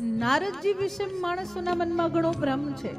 નારદજી વિશે માણસોના મનમાં ઘણો ભ્રમ છે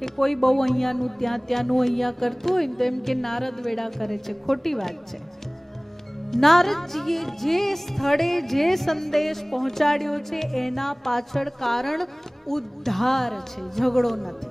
કે કોઈ બહુ અહીંયાનું, ત્યાં ત્યાંનું અહીંયા કરતું હોય ને તો એમ કે નારદ વેડા કરે છે. ખોટી વાત છે. નારદજીએ જે સ્થળે જે સંદેશ પહોંચાડ્યો છે એના પાછળ કારણ ઉદ્ધાર છે, ઝઘડો નથી.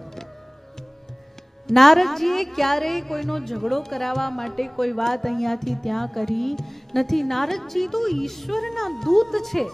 નારદજીએ ક્યારેય કોઈનો ઝઘડો કરાવવા માટે કોઈ વાત અહીંયાથી ત્યાં કરી નથી. નારદજી તો ઈશ્વરના દૂત છે.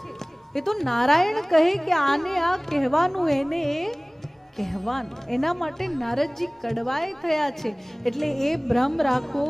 એ તો નારાયણ કહે કે આને આ કહેવાનું, એને એ કહેવાનું. એના માટે નારદજી કડવાય થયા છે. એટલે એ ભ્રમ રાખો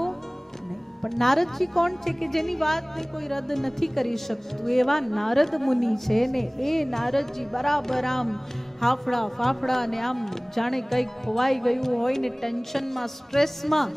નહીં. પણ નારદજી કોણ છે કે જેની વાતને કોઈ રદ નથી કરી શકતું? એવા નારદ મુનિ છે ને એ નારદજી બરાબર આમ હાફડા ફાફડા ને આમ જાણે કંઈક ખોવાઈ ગયું હોય ને ટેન્શનમાં, સ્ટ્રેસમાં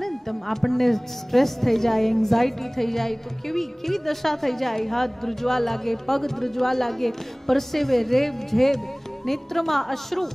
ને તમ આપણને સ્ટ્રેસ થઈ જાય એન્ઝાયટી થઈ જાય, તો કેવી કેવી દશા થઈ જાય? હાથ ધ્રુજવા લાગે, પગ ધ્રુજવા લાગે, પરસેવે રેબ ઝેબ નેત્રમાં અશ્રુ.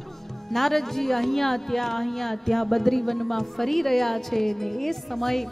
નારદજી અહીંયા ત્યાં અહીંયા ત્યાં બદ્રીવનમાં ફરી રહ્યા છે ને એ સમયે.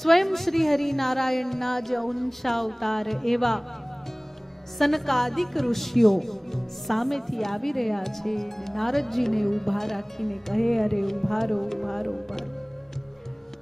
સ્વયં શ્રી હરિ નારાયણના જે ઉંચા અવતાર એવા સનકાદિક ઋષિઓ સામેથી આવી રહ્યા છે. નારદજીને ઊભા રાખીને કહે, અરે ઉભારો ઉભારો ઉભારો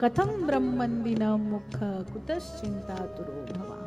કથમ બ્રહ્મંદિન મુખ કુતશ્ચિંતાતુરો ભવા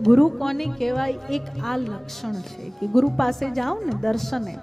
ગુરુ કોને કહેવાય એક આ લક્ષણ છે કે ગુરુ પાસે જાઓ ને દર્શને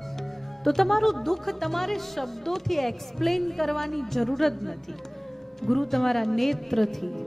તો તમારું દુઃખ તમારે શબ્દોથી એક્સપ્લેન કરવાની જરૂર જ નથી ગુરુ તમારા નેત્રથી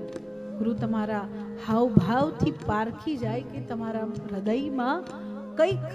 ગુરુ તમારા હાવભાવથી પારખી જાય કે તમારા હૃદયમાં કંઈક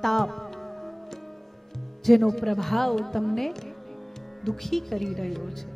તાપ જેનો પ્રભાવ તમને દુખી કરી રહ્યો છે.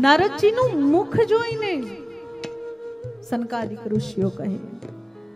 નારદજીનું મુખ જોઈને સનકાદિક ઋષિઓ કહે,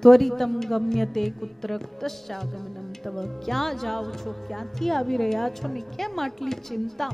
ત્વરિતમ ગમ્યતે કુત્ર કુતશ્ચાગમનમ. તવ ક્યાં જાઓ છો? ક્યાંથી આવી રહ્યા છો? ને કેમ આટલી ચિંતા?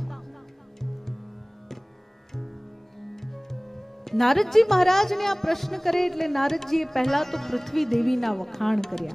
નારદજી મહારાજને આ પ્રશ્ન કરે એટલે નારદજીએ પહેલા તો પૃથ્વી દેવીના વખાણ કર્યા.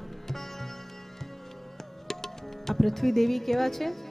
આ પૃથ્વી દેવી કેવા છે?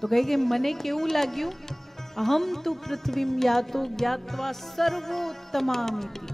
તો કહે કે, મને કેવું લાગ્યું? અહમ તુ પૃથ્વીમ યાતો જ્ઞાત્વા સર્વોત્તમામિતિ.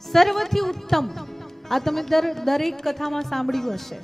સર્વથી ઉત્તમ. આ તમે દર- દરેક કથામાં સાંભળ્યું હશે.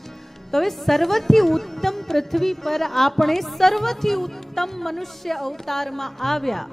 તો હવે સર્વથી ઉત્તમ પૃથ્વી પર આપણે સર્વથી ઉત્તમ મનુષ્ય અવતારમાં આવ્યા.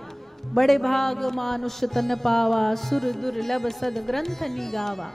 બડે ભાગ માનુષ્ય તન પાવા, સુર દુર્લભ સદ ગ્રંથની ગાવા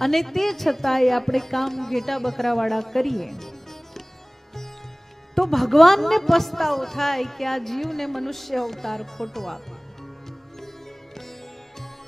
અને તે છતાંય આપણે કામ ઘેટા બકરાવાળા કરીએ. તો ભગવાનને પસ્તાવો થાય કે આ જીવને મનુષ્ય અવતાર ખોટો આપે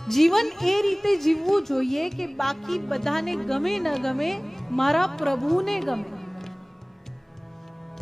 જીવન એ રીતે જીવવું જોઈએ કે બાકી બધાને ગમે ન ગમે મારા પ્રભુને ગમે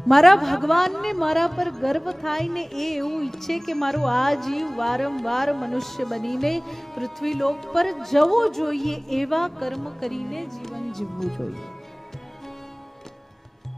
મારા ભગવાનને મારા પર ગર્વ થાય ને એ એવું ઈચ્છે કે મારો આ જીવ વારંવાર મનુષ્ય બનીને પૃથ્વીલોક પર જવો જોઈએ એવા કર્મ કરીને જીવન જીવવું જોઈએ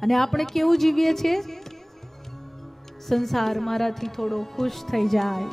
અને આપણે કેવું જીવીએ છીએ? સંસાર મારાથી થોડો ખુશ થઈ જાય.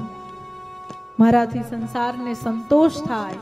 મારાથી સંસારને સંતોષ થાય.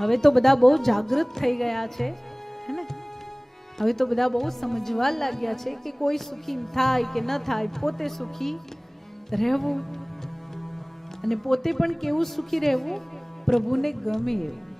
હવે તો બધા બહુ જાગૃત થઈ ગયા છે, હે હવે તો બધા બહુ સમજવા લાગ્યા છે કે કોઈ સુખી થાય કે ન થાય, પોતે સુખી રહેવું. અને પોતે પણ કેવું સુખી રહેવું? પ્રભુને ગમે એવું.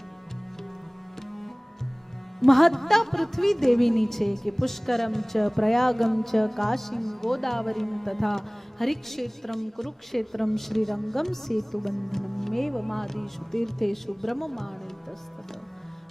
મહત્તા પૃથ્વી દેવીની છે કે પુષ્કરમ ચ, પ્રયાગમ ચ, કાશીમ, ગોદાવરીમ તથા હરિક્ષેત્રમ, કુરુક્ષેત્રમ, શ્રીરંગમ સેતુ બંધનમ મેવ માદિષુ તીર્થેશુ, બ્રહ્મમાણિતસ્તત.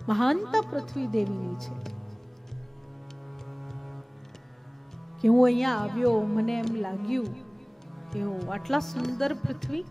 મહાનતા પૃથ્વી દેવીની છે. કે હું અહીંયા આવ્યો, મને એમ લાગ્યું કે હું આટલા સુંદર પૃથ્વી,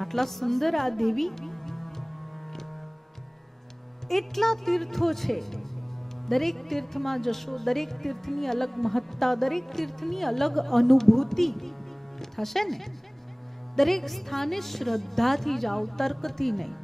આટલા સુંદર આ દેવી એટલા તીર્થો છે. દરેક તીર્થમાં જશો, દરેક તીર્થની અલગ મહત્તા, દરેક તીર્થની અલગ અનુભૂતિ. થશે ને? દરેક સ્થાને શ્રદ્ધાથી જાઓ, તર્કથી નહીં.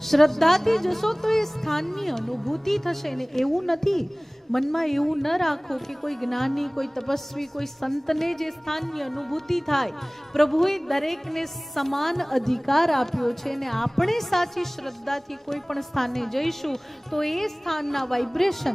શ્રદ્ધાથી જશો તો એ સ્થાનની અનુભૂતિ થશે ને? એવું નથી. મનમાં એવું ન રાખો કે કોઈ જ્ઞાની, કોઈ તપસ્વી, કોઈ સંતને જે સ્થાનની અનુભૂતિ થાય, પ્રભુએ દરેકને સમાન અધિકાર આપ્યો છે ને આપણે સાચી શ્રદ્ધાથી કોઈ પણ સ્થાને જઈશું, તો એ સ્થાનના વાઇબ્રેશન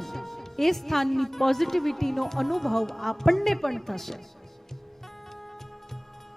એ સ્થાનની પોઝિટિવિટીનો અનુભવ આપણને પણ થશે.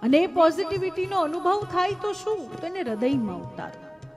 અને એ પોઝિટિવિટીનો અનુભવ થાય તો શું? તો એને હૃદયમાં ઉતારો.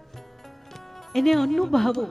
એને અનુભવો.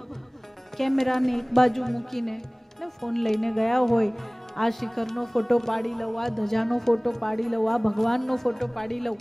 કેમેરાને એક બાજુ મૂકીને ને ફોન લઈને ગયા હોય. આ શિખરનો ફોટો પાડી લઉં, આ ધજાનો ફોટો પાડી લઉં, આ ભગવાનનો ફોટો પાડી લઉં.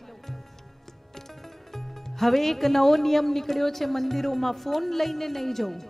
હવે એક નવો નિયમ નીકળ્યો છે મંદિરોમાં, ફોન લઈને નહીં જવું.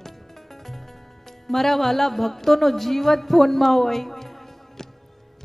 મારા વાલા ભક્તોનો જીવ જ ફોનમાં હોય.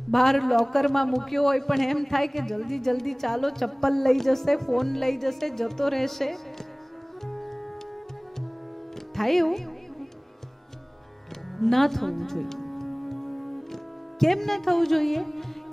બહાર લોકરમાં મૂક્યો હોય, પણ એમ થાય કે જલ્દી જલ્દી ચાલો, ચપ્પલ લઈ જશે, ફોન લઈ જશે, જતો રહેશે. થાય એવું? ના થવું જોઈએ. કેમ ન થવું જોઈએ?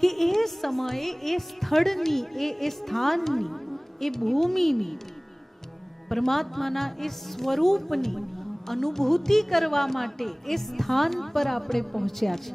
કે એ સમયે એ સ્થળની, એ એ સ્થાનની, એ ભૂમિની, પરમાત્માના એ સ્વરૂપની અનુભૂતિ કરવા માટે એ સ્થાન પર આપણે પહોંચ્યા છે.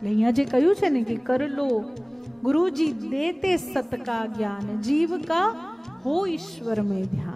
અહીંયા જે કહ્યું છે ને કે કર લો ગુરુજી દેતે સતકા જ્ઞાન, જીવ કા હો ઈશ્વર મેં ધ્યાન.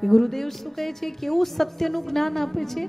કે ગુરુદેવ શું કહે છે કેવું સત્યનું જ્ઞાન આપે છે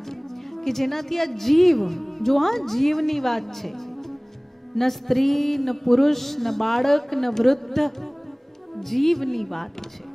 કે જેનાથી આ જીવ, જો આ જીવની વાત છે. ન સ્ત્રી, ન પુરુષ, ન બાળક, ન વૃદ્ધ, જીવની વાત છે.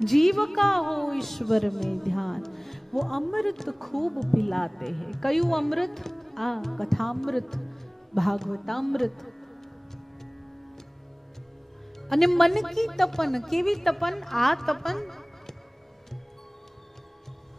जीव का हो ईश्वर में ध्यान वो अमृत खूब पिलाते हैं कयु अमृत आ કથામૃત, ભાગવતામૃત. અને મન કી તપન, કેવી તપન? આ તપન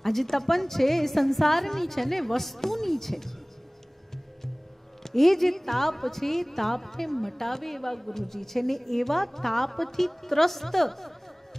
આ જે તપન છે એ સંસારની છે ને વસ્તુની છે. એ જે તાપ છે તાપને મટાવે એવા ગુરુજી છે ને એવા તાપથી ત્રસ્ત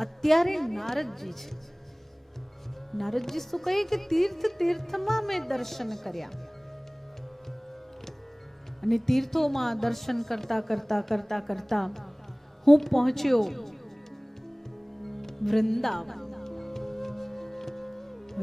અત્યારે નારદજી છે. નારદજી શું કહે કે તીર્થ તીર્થમાં મેં દર્શન કર્યા. અને તીર્થોમાં દર્શન કરતા કરતા કરતા કરતા હું પહોંચ્યો વૃંદાવન.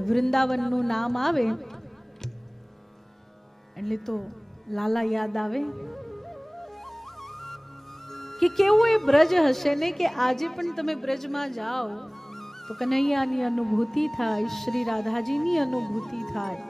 વૃંદાવનનું નામ આવે, એટલે તો લાલા યાદ આવે. કે કેવું એ બ્રજ હશે ને કે આજે પણ તમે બ્રજમાં જાઓ, તો કનૈયાની અનુભૂતિ થાય, શ્રી રાધાજીની અનુભૂતિ થાય.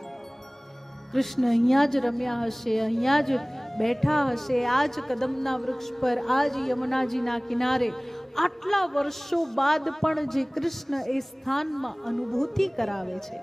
કૃષ્ણ અહીંયા જ રમ્યા હશે, અહીંયા જ બેઠા હશે, આ જ કદમના વૃક્ષ પર, આ જ યમુનાજીના કિનારે આટલા વર્ષો બાદ પણ જે કૃષ્ણ એ સ્થાનમાં અનુભૂતિ કરાવે છે.